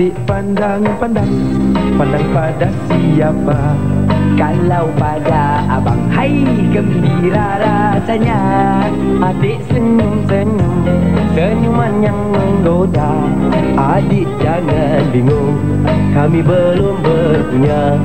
Adik pandang, pandang. Pandang pada siapa? Kalau pada abang. Hai gembira rasanya. Adik senyum-senyum Senyuman yang menggoda. Adik jangan bingung. Kami belum berpunya.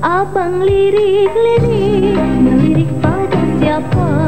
Abang lirik-lirik Melirik pada siapa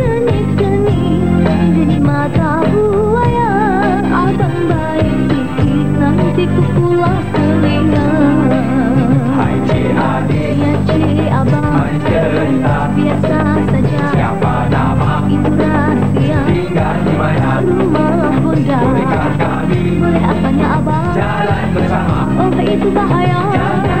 Oh itu bahaya. Jangan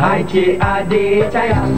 Hai cik adik sayang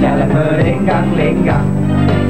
Jalan merenggang-lenggang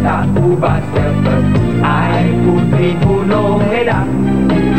Tak ubah seperti air putri gunung ledang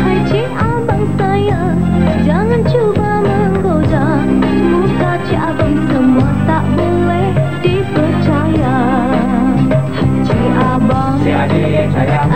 Hai cik abang sayang Jangan cuba menggoda. Muka cik abang semua tak boleh dipercaya. Hai cik abang Si adik sayang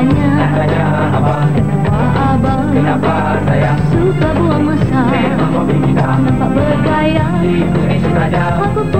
Bertanya Nak tanya abang Kenapa abang Kenapa sayang? Suka buang masa Memang hobi kita Nampak bergaya. Itu ini saja Aku pun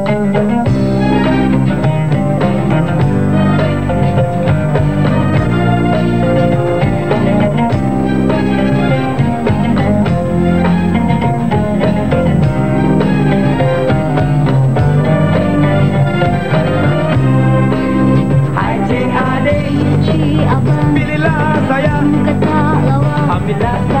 saya. Muka tak lawa. Ambillah saya Saya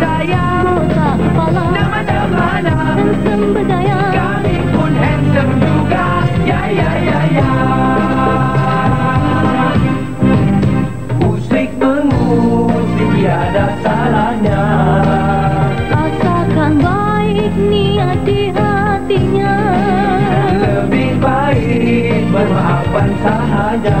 bermaafan sahaja.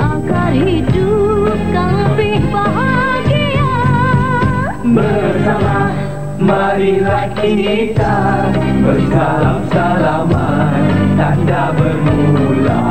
Agar hidup kan lebih bahagia. Bersama marilah kita Bersalam-salaman Tanda bermula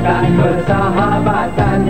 Dan bersahabatan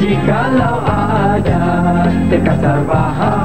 Jikalau ada Terkasar bahasa Bermaaf